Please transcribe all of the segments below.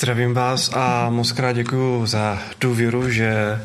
Zdravím vás a moc krát děkuji za důvěru, že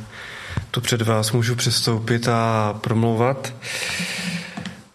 tu před vás můžu přestoupit a promlouvat.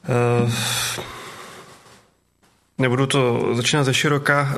Eh, nebudu to začínat ze široka eh,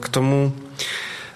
k tomu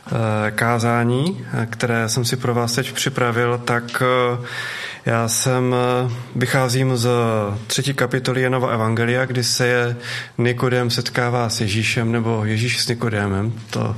eh, kázání, které jsem si pro vás teď připravil, tak já jsem, vycházím z třetí kapitoly Janova Evangelia, kdy se je Nikodem setkává s Ježíšem nebo Ježíš s Nikodémem. To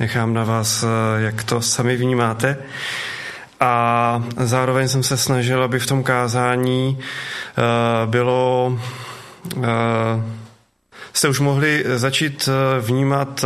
nechám na vás, jak to sami vnímáte. A zároveň jsem se snažil, aby v tom kázání bylo jste už mohli začít vnímat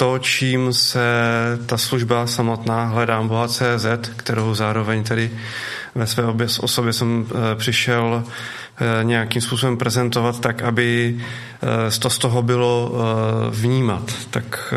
to, čím se ta služba samotná Hledám Boha CZ, kterou zároveň tedy ve své osobě jsem eh, přišel eh, nějakým způsobem prezentovat tak, aby eh, to z toho bylo vnímat. Tak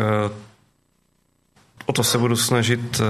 o to se budu snažit,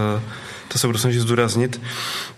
to se budu snažit zdůraznit.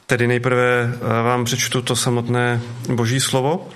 Tedy nejprve vám přečtu to samotné boží slovo,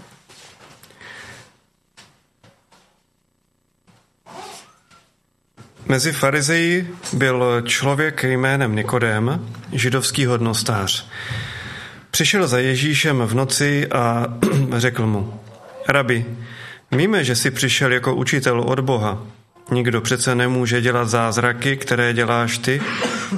Mezi farizeji byl člověk jménem Nikodém, židovský hodnostář. Přišel za Ježíšem v noci a řekl mu, Rabi, víme, že jsi přišel jako učitel od Boha. Nikdo přece nemůže dělat zázraky, které děláš ty,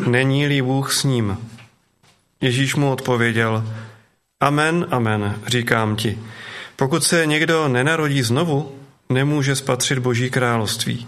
není-li Bůh s ním. Ježíš mu odpověděl, Amen, amen, říkám ti. Pokud se někdo nenarodí znovu, nemůže spatřit Boží království.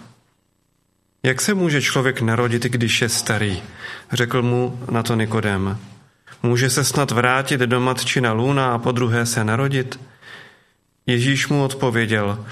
Jak se může člověk narodit, když je starý? Řekl mu na to Nikodem. Může se snad vrátit do matčina lůna a po druhé se narodit? Ježíš mu odpověděl.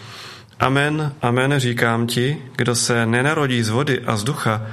Amen, amen, říkám ti, kdo se nenarodí z vody a z ducha,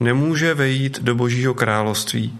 nemůže vejít do božího království.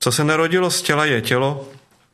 Co se narodilo z těla je tělo,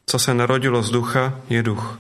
co se narodilo z ducha je duch.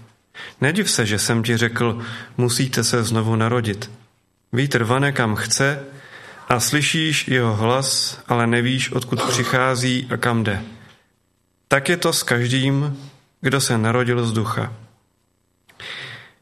Nediv se, že jsem ti řekl, musíte se znovu narodit. Vítr vane kam chce a slyšíš jeho hlas, ale nevíš, odkud přichází a kam jde. Tak je to s každým, kdo se narodil z ducha.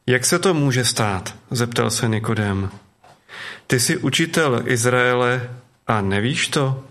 Jak se to může stát? zeptal se Nikodem. Ty jsi učitel Izraele a nevíš to?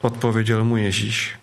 Odpověděl mu Ježíš.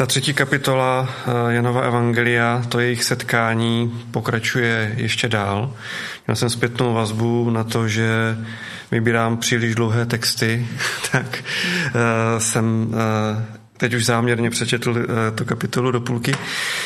Ta třetí kapitola eh, Janova Evangelia, to jejich setkání, pokračuje ještě dál. Měl jsem zpětnou vazbu na to, že vybírám příliš dlouhé texty, tak uh, jsem uh, teď už záměrně přečetl tu kapitolu do půlky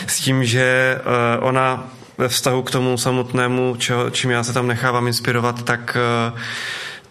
s tím, že ona ve vztahu k tomu samotnému, čím já se tam nechávám inspirovat, tak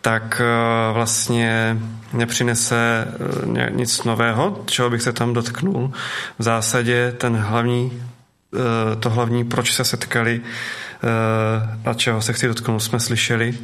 tak vlastně nepřinese nic nového, čeho bych se tam dotknul. V zásadě ten hlavní, to hlavní, proč se setkali, Eh, a čeho se chci dotknout, jsme slyšeli.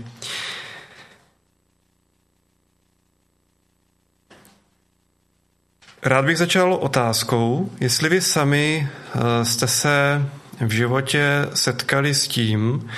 Rád bych začal otázkou, jestli vy sami eh, jste se v životě setkali s tím,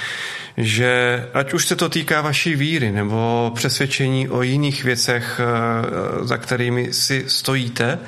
že ať už se to týká vaší víry nebo přesvědčení o jiných věcech, eh, za kterými si stojíte,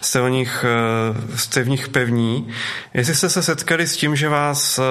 jste, o nich, eh, jste v nich pevní, jestli jste se setkali s tím, že vás eh,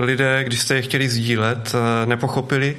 lidé, když jste je chtěli sdílet, nepochopili,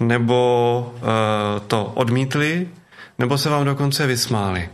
nebo to odmítli, nebo se vám dokonce vysmáli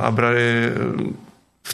a brali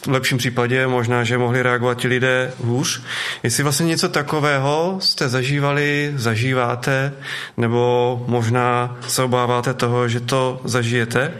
v lepším případě možná, že mohli reagovat ti lidé hůř. Jestli vlastně něco takového jste zažívali, zažíváte, nebo možná se obáváte toho, že to zažijete.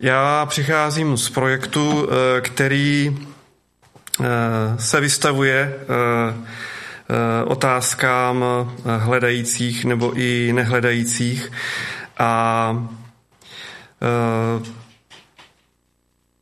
Já přicházím z projektu, eh, který eh, se vystavuje eh, otázkám hledajících nebo i nehledajících a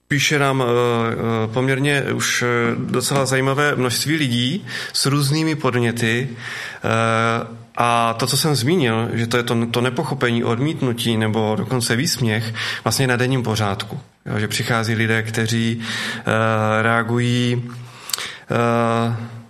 Píše nám eh, eh, poměrně už eh, docela zajímavé množství lidí s různými podněty a to, co jsem zmínil, že to je to, to nepochopení, odmítnutí nebo dokonce výsměch, vlastně na denním pořádku. že přichází lidé, kteří reagují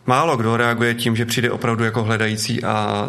Málo kdo reaguje tím, že přijde opravdu jako hledající a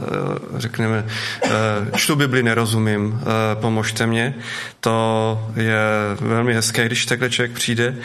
e, řekneme, e, čtu Bibli, nerozumím, e, pomožte mě. To je velmi hezké, když takhle člověk přijde.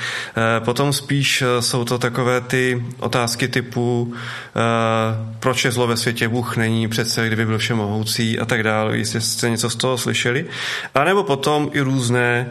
Potom spíš jsou to takové ty otázky typu proč je zlo ve světě, Bůh není přece, kdyby byl všemohoucí a tak dále, jestli jste něco z toho slyšeli. A nebo potom i různé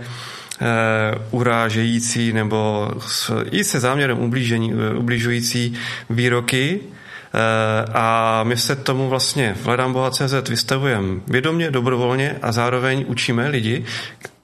urážející nebo s, i se záměrem ublížení, eh, ublížující výroky, eh, a my se tomu vlastně v Hledám Boha CZ vystavujeme vědomě, dobrovolně a zároveň učíme lidi,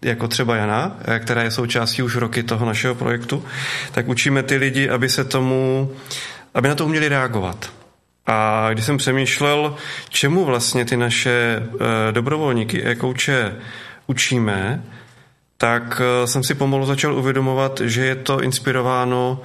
jako třeba Jana, která je součástí už roky toho našeho projektu, tak učíme ty lidi, aby se tomu, aby na to uměli reagovat. A když jsem přemýšlel, čemu vlastně ty naše dobrovolníky, e-kouče učíme, tak eh, jsem si pomalu začal uvědomovat, že je to inspirováno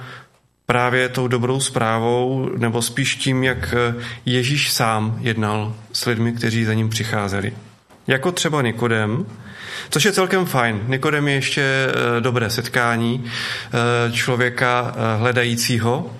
právě tou dobrou zprávou, nebo spíš tím, jak eh, Ježíš sám jednal s lidmi, kteří za ním přicházeli. Jako třeba Nikodem, což je celkem fajn. Nikodem je ještě eh, dobré setkání člověka hledajícího,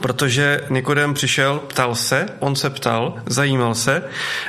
protože Nikodem přišel, ptal se, on se ptal, zajímal se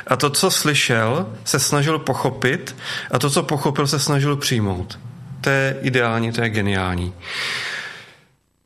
a to, co slyšel, se snažil pochopit a to, co pochopil, se snažil přijmout. To je ideální, to je geniální.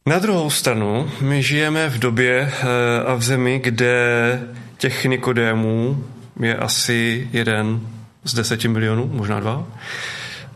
Na druhou stranu, my žijeme v době eh, a v zemi, kde těch Nikodémů je asi jeden z deseti milionů, možná dva,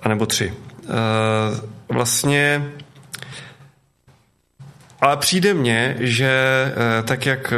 anebo tři. Eh, vlastně ale přijde mně, že eh, tak, jak eh,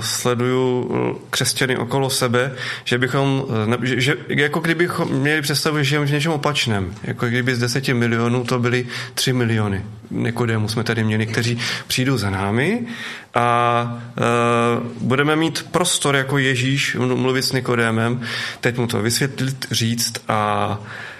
sleduju křesťany okolo sebe, že bychom, eh, že, že jako kdybychom měli představu, že žijeme v něčem opačném. Jako kdyby z deseti milionů to byly tři miliony. Nikodému jsme tady měli, kteří přijdou za námi a uh, budeme mít prostor jako Ježíš mluvit s Nikodémem, teď mu to vysvětlit, říct a Eh,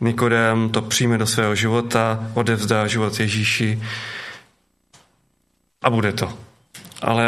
Nikodem to přijme do svého života, odevzdá život Ježíši a bude to. Ale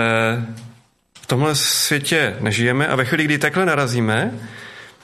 v tomhle světě nežijeme a ve chvíli, kdy takhle narazíme,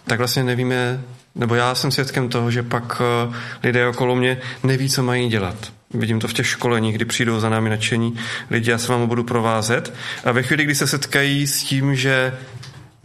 tak vlastně nevíme, nebo já jsem svědkem toho, že pak eh, lidé okolo mě neví, co mají dělat. Vidím to v těch školeních, kdy přijdou za námi nadšení lidi, já se vám budu provázet. A ve chvíli, kdy se setkají s tím, že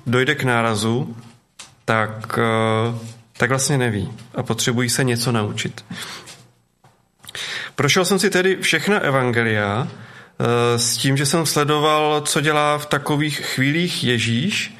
dojde k nárazu, tak eh, tak vlastně neví a potřebují se něco naučit. Prošel jsem si tedy všechna evangelia eh, s tím, že jsem sledoval, co dělá v takových chvílích Ježíš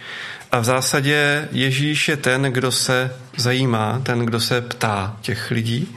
a v zásadě Ježíš je ten, kdo se zajímá, ten, kdo se ptá těch lidí.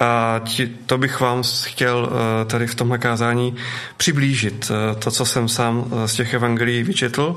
A to bych vám chtěl eh, tady v tomhle kázání přiblížit, eh, to, co jsem sám z těch evangelií vyčetl.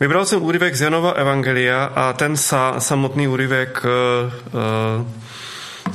Vybral jsem úryvek z Janova Evangelia a ten sa, samotný úryvek uh,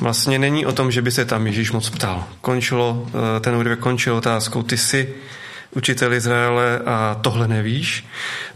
vlastně není o tom, že by se tam Ježíš moc ptal. Končilo, uh, ten úryvek končil otázkou, ty jsi učitel Izraele a tohle nevíš,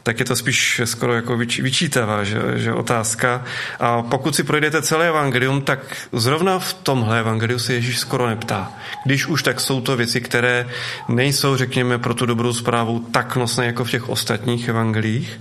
tak je to spíš skoro jako vyčítavá že, že otázka. A pokud si projdete celé evangelium, tak zrovna v tomhle evangeliu se Ježíš skoro neptá. Když už, tak jsou to věci, které nejsou, řekněme, pro tu dobrou zprávu tak nosné jako v těch ostatních evangelích.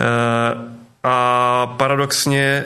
E, a paradoxně eh,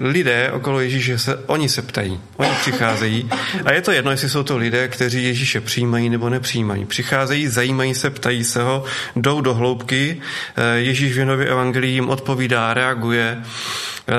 lidé okolo Ježíše se, oni se ptají, oni přicházejí. A je to jedno, jestli jsou to lidé, kteří Ježíše přijímají nebo nepřijímají. Přicházejí, zajímají se, ptají se ho, jdou do hloubky, eh, Ježíš v Janově evangelii jim odpovídá, reaguje, eh,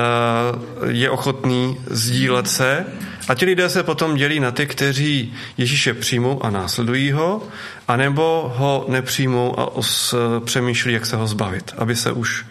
je ochotný sdílet se. A ti lidé se potom dělí na ty, kteří Ježíše přijmou a následují ho, anebo ho nepřijmou a os, přemýšlí, jak se ho zbavit, aby se už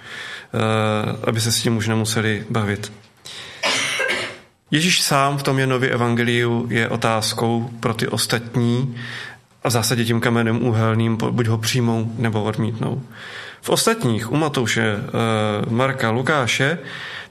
aby se s tím už nemuseli bavit. Ježíš sám v tom Janově evangeliu je otázkou pro ty ostatní a v zásadě tím kamenem úhelným buď ho přijmou nebo odmítnou. V ostatních, u Matouše, eh, Marka, Lukáše,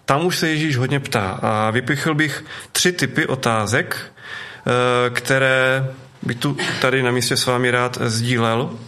tam už se Ježíš hodně ptá a vypichl bych tři typy otázek, eh, které bych tu tady na místě s vámi rád sdílel,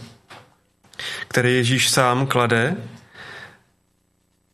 které Ježíš sám klade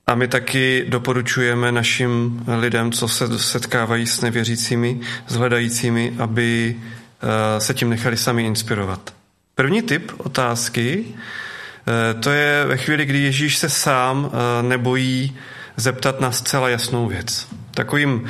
a my taky doporučujeme našim lidem, co se setkávají s nevěřícími, s hledajícími, aby eh, se tím nechali sami inspirovat. První typ otázky, eh, to je ve chvíli, kdy Ježíš se sám eh, nebojí zeptat na zcela jasnou věc. Takovým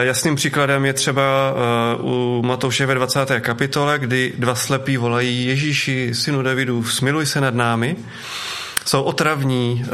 Jasným příkladem je třeba u Matouše ve 20. kapitole, kdy dva slepí volají Ježíši, synu Davidu, smiluj se nad námi jsou otravní,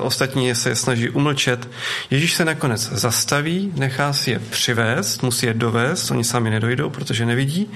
ostatní se je snaží umlčet. Ježíš se nakonec zastaví, nechá si je přivést, musí je dovést, oni sami nedojdou, protože nevidí.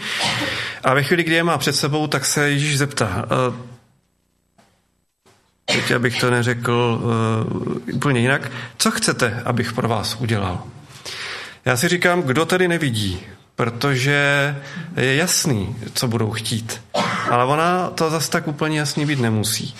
A ve chvíli, kdy je má před sebou, tak se Ježíš zeptá, teď abych to neřekl uh, úplně jinak, co chcete, abych pro vás udělal? Já si říkám, kdo tady nevidí, protože je jasný, co budou chtít. Ale ona to zase tak úplně jasný být nemusí.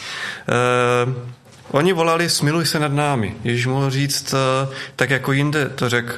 Uh, Oni volali, smiluj se nad námi. Ježíš mohl říct, uh, tak jako jinde to řekl,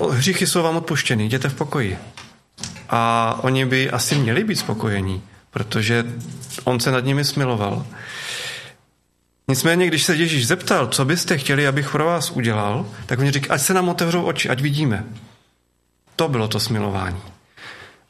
uh, hříchy jsou vám odpuštěny, jděte v pokoji. A oni by asi měli být spokojení, protože on se nad nimi smiloval. Nicméně, když se Ježíš zeptal, co byste chtěli, abych pro vás udělal, tak oni říkají, ať se nám otevřou oči, ať vidíme. To bylo to smilování.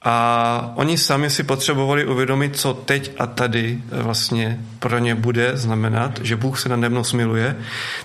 A oni sami si potřebovali uvědomit, co teď a tady vlastně pro ně bude znamenat, že Bůh se nade mnou smiluje,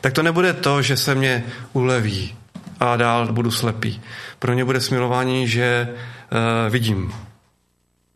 tak to nebude to, že se mě uleví a dál budu slepý. Pro ně bude smilování, že uh, vidím,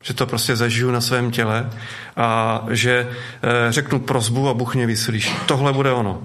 že to prostě zažiju na svém těle a že eh, řeknu prozbu a Bůh mě vyslyší. Tohle bude ono.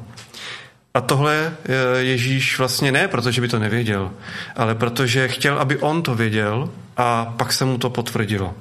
A tohle eh, Ježíš vlastně ne, protože by to nevěděl, ale protože chtěl, aby on to věděl a pak se mu to potvrdilo.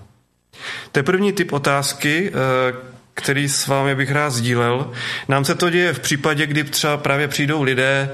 To je první typ otázky, eh, který s vámi bych rád sdílel. Nám se to děje v případě, kdy třeba právě přijdou lidé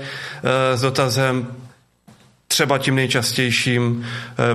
s dotazem, třeba tím nejčastějším,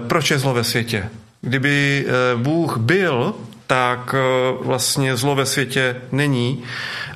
proč je zlo ve světě? Kdyby eh, Bůh byl, tak eh, vlastně zlo ve světě není.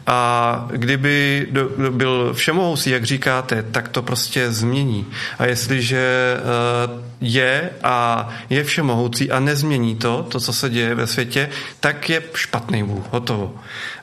A kdyby byl všemohoucí, jak říkáte, tak to prostě změní. A jestliže eh, je a je všemohoucí a nezmění to, to, co se děje ve světě, tak je špatný Bůh, hotovo.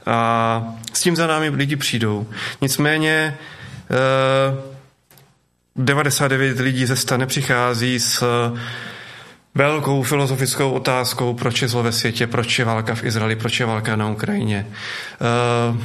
A s tím za námi lidi přijdou. Nicméně 99 lidí ze 100 nepřichází s velkou filozofickou otázkou, proč je zlo ve světě, proč je válka v Izraeli, proč je válka na Ukrajině. Eh,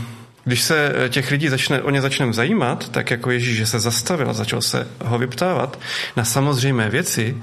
když se těch lidí začne, o ně začneme zajímat, tak jako Ježíš, že se zastavil a začal se ho vyptávat na samozřejmé věci,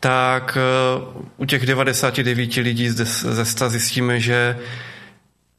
tak eh, u těch 99 lidí ze 100 zjistíme, že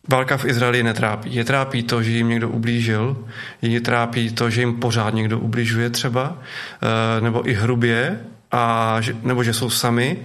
Válka v Izraeli netrápí. Je trápí to, že jim někdo ublížil, je trápí to, že jim pořád někdo ubližuje třeba, eh, nebo i hrubě, a, nebo že jsou sami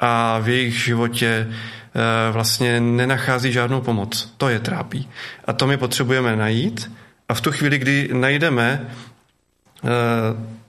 a v jejich životě e, vlastně nenachází žádnou pomoc. To je trápí. A to my potřebujeme najít a v tu chvíli, kdy najdeme e,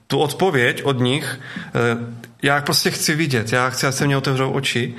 tu odpověď od nich, e, já prostě chci vidět, já chci, ať se mě otevřou oči,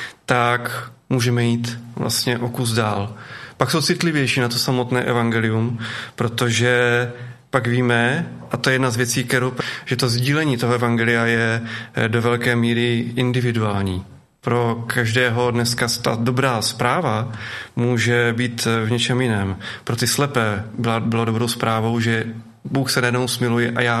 tak můžeme jít vlastně o kus dál. Pak jsou citlivější na to samotné evangelium, protože pak víme, a to je jedna z věcí, kterou, že to sdílení toho evangelia je eh, do velké míry individuální. Pro každého dneska ta dobrá zpráva může být eh, v něčem jiném. Pro ty slepé byla, bylo dobrou zprávou, že Bůh se najednou smiluje a já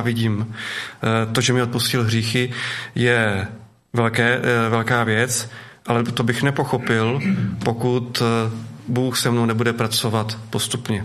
vidím. Eh, to, že mi odpustil hříchy, je velké, velká věc, ale to bych nepochopil, pokud Bůh se mnou nebude pracovat postupně.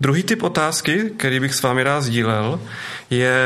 Druhý typ otázky, který bych s vámi rád sdílel, je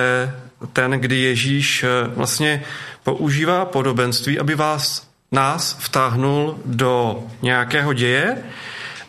ten, kdy Ježíš eh, vlastně používá podobenství, aby vás, nás vtáhnul do nějakého děje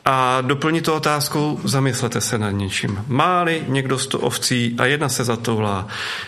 a doplní to otázkou, zamyslete se nad něčím. Máli někdo sto ovcí a jedna se zatoulá,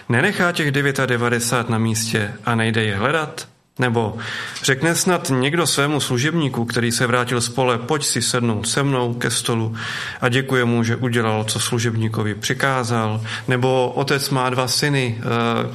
nenechá těch 99 na místě a nejde je hledat? Nebo řekne snad někdo svému služebníku, který se vrátil z pole, pojď si sednout se mnou ke stolu a děkuje mu, že udělal, co služebníkovi přikázal. Nebo otec má dva syny, eh,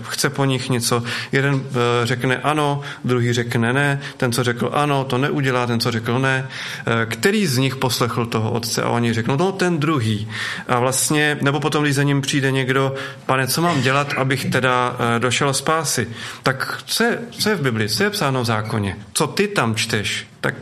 chce po nich něco. Jeden eh, řekne ano, druhý řekne ne. Ten, co řekl ano, to neudělá, ten, co řekl ne. Eh, který z nich poslechl toho otce a oni řeknou, no ten druhý. A vlastně, nebo potom, když za ním přijde někdo, pane, co mám dělat, abych teda došel z pásy. Tak co je, co je v Bibli? Co je psáno v zákoně, co ty tam čteš, tak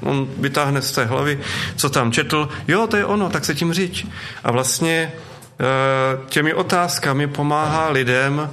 on vytáhne z té hlavy, co tam četl, jo, to je ono, tak se tím říč. A vlastně eh, těmi otázkami pomáhá lidem,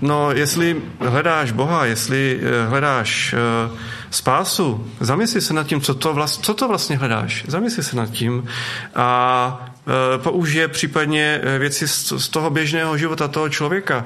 no jestli hledáš Boha, jestli eh, hledáš eh, spásu, zamysli se nad tím, co to, vlast, co to vlastně hledáš. Zamysli se nad tím. A použije případně věci z toho běžného života toho člověka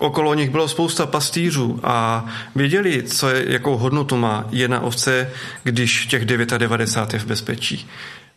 okolo nich bylo spousta pastýřů a věděli, co je, jakou hodnotu má jedna ovce, když těch 99 je v bezpečí.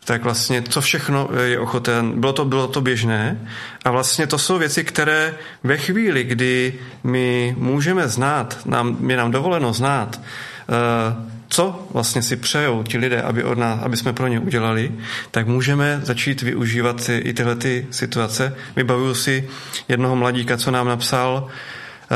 Tak vlastně to všechno je ochoten, bylo to, bylo to běžné a vlastně to jsou věci, které ve chvíli, kdy my můžeme znát, nám, je nám dovoleno znát, uh, co vlastně si přejou ti lidé, aby, od nás, aby jsme pro ně udělali, tak můžeme začít využívat i tyhle ty situace. Vybavuju si jednoho mladíka, co nám napsal eh,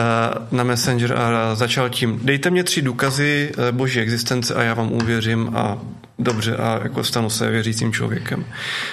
na Messenger a začal tím, dejte mě tři důkazy eh, boží existence a já vám uvěřím a dobře a jako stanu se věřícím člověkem.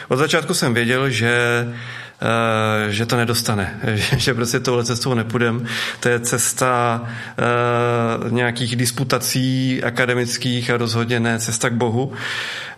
Od začátku jsem věděl, že že to nedostane, že prostě touhle cestou nepůjdem. To je cesta eh, nějakých disputací akademických a rozhodně ne cesta k Bohu.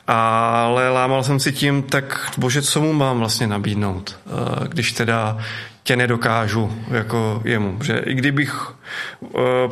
Ale lámal jsem si tím, tak bože, co mu mám vlastně nabídnout, eh, když teda tě nedokážu jako jemu. Že i kdybych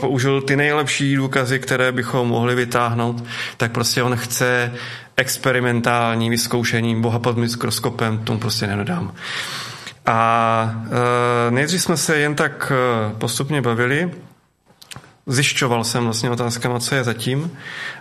použil ty nejlepší důkazy, které bychom mohli vytáhnout, tak prostě on chce experimentální vyzkoušení Boha pod mikroskopem, tomu prostě nenadám. A e, nejdřív jsme se jen tak e, postupně bavili, zjišťoval jsem vlastně otázkama, co je zatím.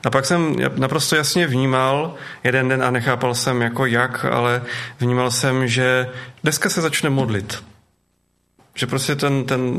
A pak jsem naprosto jasně vnímal jeden den a nechápal jsem jako jak, ale vnímal jsem, že dneska se začne modlit. Že prostě ten, ten uh,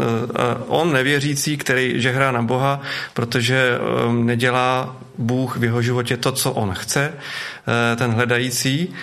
on nevěřící, který že hrá na Boha, protože um, nedělá Bůh v jeho životě to, co on chce, uh, ten hledající uh,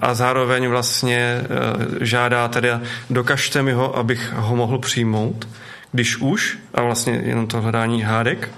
a zároveň vlastně žádá teda dokažte mi ho, abych ho mohl přijmout, když už, a vlastně jenom to hledání hádek,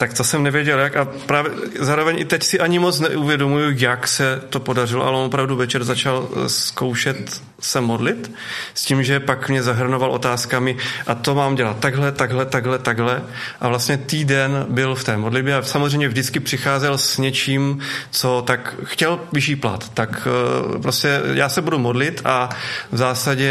tak to jsem nevěděl, jak a právě zároveň i teď si ani moc neuvědomuju, jak se to podařilo, ale on opravdu večer začal eh, zkoušet se modlit s tím, že pak mě zahrnoval otázkami a to mám dělat takhle, takhle, takhle, takhle a vlastně týden byl v té modlitbě a samozřejmě vždycky přicházel s něčím, co tak chtěl vyšší plat, tak eh, prostě já se budu modlit a v zásadě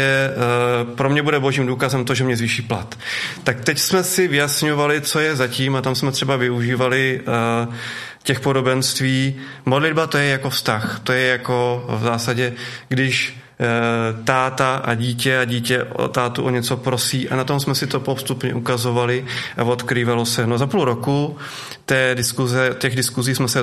eh, pro mě bude božím důkazem to, že mě zvýší plat. Tak teď jsme si vyjasňovali, co je zatím a tam jsme třeba využívali uh, těch podobenství. Modlitba to je jako vztah, to je jako v zásadě, když uh, táta a dítě a dítě o tátu o něco prosí a na tom jsme si to postupně ukazovali a odkrývalo se. No za půl roku té diskuze, těch diskuzí jsme se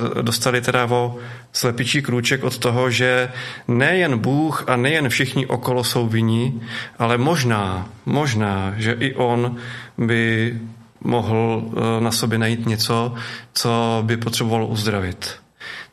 dostali teda o slepičí krůček od toho, že nejen Bůh a nejen všichni okolo jsou viní, ale možná, možná, že i on by mohl eh, na sobě najít něco, co by potřeboval uzdravit.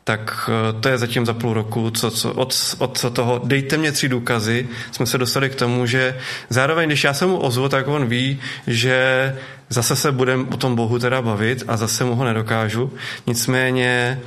Tak eh, to je zatím za půl roku, co, co, od, od toho dejte mě tři důkazy, jsme se dostali k tomu, že zároveň, když já se mu ozvu, tak on ví, že zase se budeme o tom Bohu teda bavit a zase mu ho nedokážu. Nicméně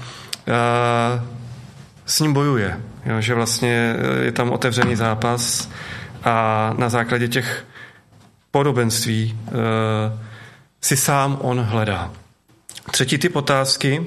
uh, s ním bojuje, jo, že vlastně je tam otevřený zápas a na základě těch podobenství uh, si sám on hledá. Třetí typ otázky,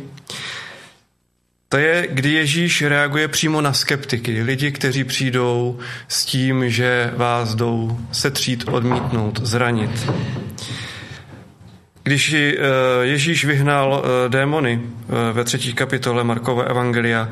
to je, kdy Ježíš reaguje přímo na skeptiky, lidi, kteří přijdou s tím, že vás jdou setřít, odmítnout, zranit. Když eh, Ježíš vyhnal eh, démony eh, ve třetí kapitole Markova Evangelia,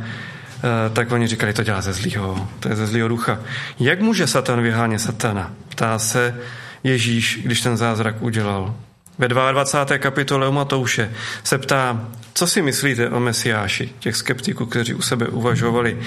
tak oni říkali, to dělá ze zlýho, to je ze zlýho ducha. Jak může Satan vyhánět Satana? Ptá se Ježíš, když ten zázrak udělal. Ve 22. kapitole u Matouše se ptá, co si myslíte o Mesiáši, těch skeptiků, kteří u sebe uvažovali,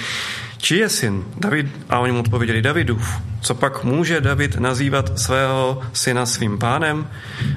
či je syn David? A oni mu odpověděli Davidův. Co pak může David nazývat svého syna svým pánem?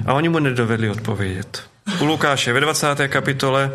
A oni mu nedovedli odpovědět. U Lukáše ve 20. kapitole,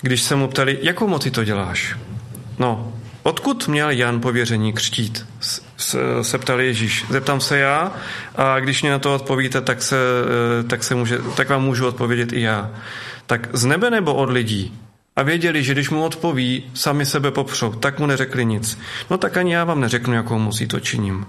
když se mu ptali, jakou moci to děláš? No, odkud měl Jan pověření křtít? Se ptal Ježíš. Zeptám se já a když mě na to odpovíte, tak, se, eh, tak, se může, tak vám můžu odpovědět i já. Tak z nebe nebo od lidí? A věděli, že když mu odpoví, sami sebe popřou, tak mu neřekli nic. No tak ani já vám neřeknu, jakou musí to činím.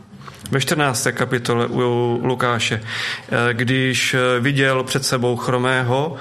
Ve 14. kapitole u Lukáše, eh, když eh, viděl před sebou chromého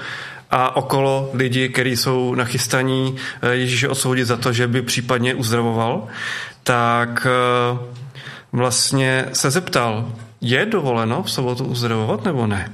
a okolo lidi, kteří jsou nachystaní Ježíše odsoudit za to, že by případně uzdravoval, tak vlastně se zeptal, je dovoleno v sobotu uzdravovat nebo ne?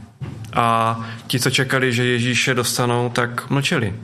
A ti, co čekali, že Ježíše dostanou, tak mlčeli.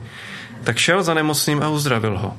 Tak šel za nemocným a uzdravil ho.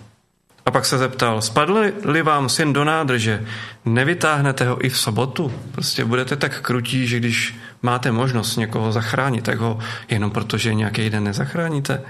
A pak se zeptal, spadl-li vám syn do nádrže, nevytáhnete ho i v sobotu? Prostě budete tak krutí, že když máte možnost někoho zachránit, tak ho jenom protože nějaký den nezachráníte.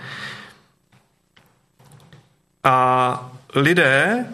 A lidé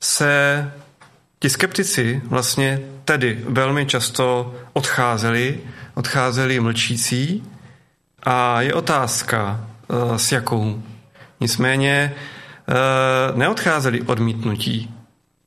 se, ti skeptici vlastně tedy velmi často odcházeli, odcházeli mlčící a je otázka, eh, s jakou. Nicméně Eh, neodcházeli odmítnutí.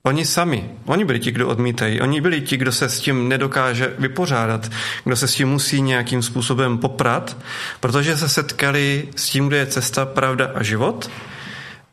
Oni sami, oni byli ti, kdo odmítají, oni byli ti, kdo se s tím nedokáže vypořádat, kdo se s tím musí nějakým způsobem poprat, protože se setkali s tím, kde je cesta, pravda a život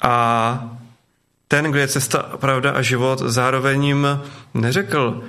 a ten, kdo je cesta, pravda a život, zároveň jim neřekl,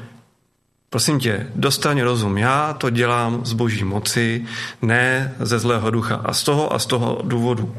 Prosím tě, dostaň rozum. Já to dělám z boží moci, ne ze zlého ducha. A z toho a z toho důvodu.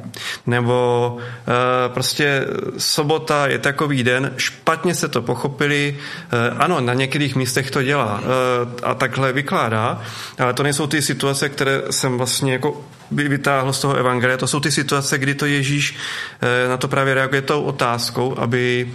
Nebo e, prostě sobota je takový den, špatně se to pochopili, e, ano, na některých místech to dělá e, a takhle vykládá, ale to nejsou ty situace, které jsem vlastně jako vytáhl z toho evangelia, to jsou ty situace, kdy to Ježíš e, na to právě reaguje tou otázkou, aby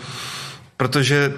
protože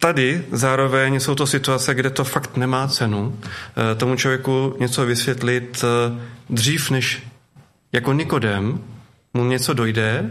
Tady zároveň jsou to situace, kde to fakt nemá cenu eh, tomu člověku něco vysvětlit eh, dřív, než jako Nikodem mu něco dojde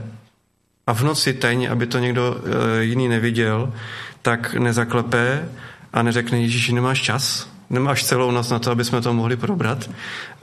a v noci tajně, aby to někdo eh, jiný neviděl, tak nezaklepe a neřekne Ježíši, nemáš čas? Nemáš celou noc na to, aby jsme to mohli probrat?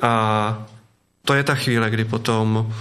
A to je ta chvíle, kdy potom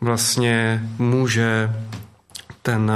vlastně může ten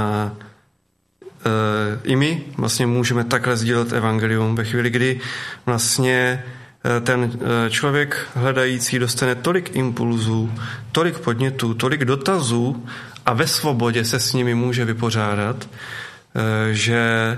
i my vlastně můžeme takhle sdílet evangelium ve chvíli, kdy vlastně eh, ten eh, člověk hledající dostane tolik impulzů, tolik podnětů, tolik dotazů a ve svobodě se s nimi může vypořádat, eh, že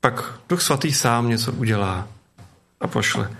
pak Duch Svatý sám něco udělá a pošle.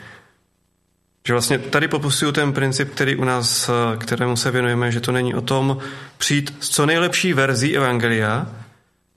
Že vlastně tady popustuju ten princip, který u nás, kterému se věnujeme, že to není o tom přijít s co nejlepší verzí Evangelia,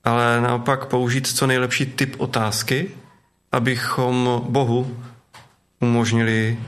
ale naopak použít co nejlepší typ otázky, abychom Bohu umožnili,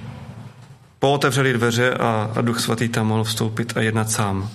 pootevřeli dveře a, a Duch Svatý tam mohl vstoupit a jednat sám.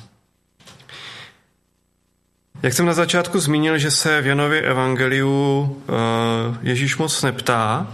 Jak jsem na začátku zmínil, že se v Janově evangeliu uh, Ježíš moc neptá,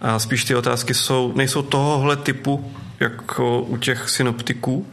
a spíš ty otázky jsou, nejsou tohohle typu, jako u těch synoptiků,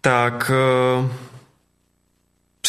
tak uh,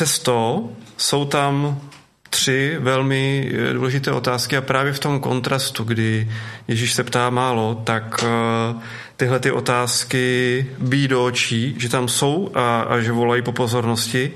Přesto jsou tam tři velmi eh, důležité otázky a právě v tom kontrastu, kdy Ježíš se ptá málo, tak eh, tyhle ty otázky bíjí do očí, že tam jsou a, a že volají po pozornosti.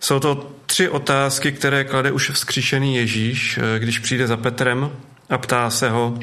Jsou to tři otázky, které klade už vzkříšený Ježíš, eh, když přijde za Petrem a ptá se ho,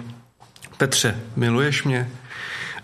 Petře, miluješ mě?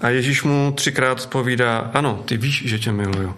A Ježíš mu třikrát odpovídá, ano, ty víš, že tě miluju.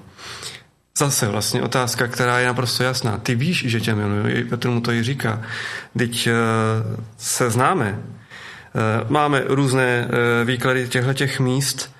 Zase vlastně otázka, která je naprosto jasná. Ty víš, že tě miluju, Petr mu to i říká. Teď eh, se známe. Eh, máme různé eh, výklady těchto těch míst,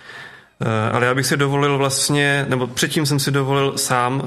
ale já bych si dovolil vlastně, nebo předtím jsem si dovolil sám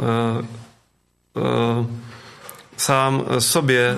sám sobě,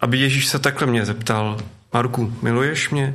aby Ježíš se takhle mě zeptal, Marku, miluješ mě?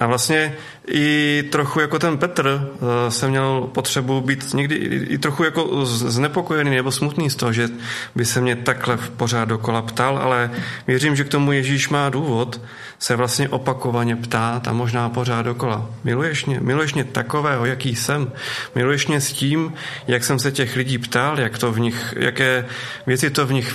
A vlastně i trochu jako ten Petr eh, jsem měl potřebu být někdy i trochu jako znepokojený nebo smutný z toho, že by se mě takhle pořád dokola ptal, ale věřím, že k tomu Ježíš má důvod se vlastně opakovaně ptát a možná pořád dokola. Miluješ mě? Miluješ mě takového, jaký jsem? Miluješ mě s tím, jak jsem se těch lidí ptal, jak to v nich, jaké věci to v nich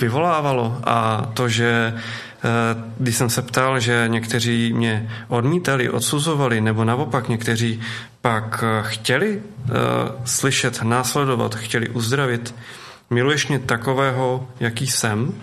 vyvolávalo a to, že když jsem se ptal, že někteří mě odmítali, odsuzovali, nebo naopak někteří pak eh, chtěli uh, slyšet, následovat, chtěli uzdravit, miluješ mě takového, jaký jsem?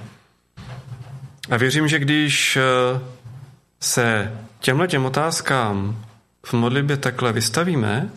A věřím, že když se těmhle těm otázkám v modlitbě takhle vystavíme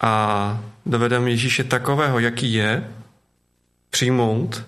a dovedeme Ježíše takového, jaký je, přijmout,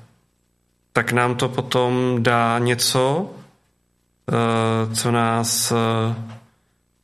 tak nám to potom dá něco, eh, co nás eh,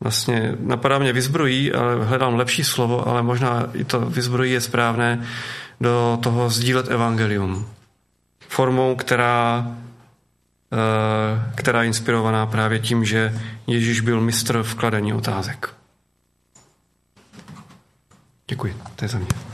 vlastně napadá mě vyzbrojí, ale hledám lepší slovo, ale možná i to vyzbrojí je správné, do toho sdílet evangelium. Formou, která, eh, která je inspirovaná právě tím, že Ježíš byl mistr v kladení otázek. Děkuji, to je za mě.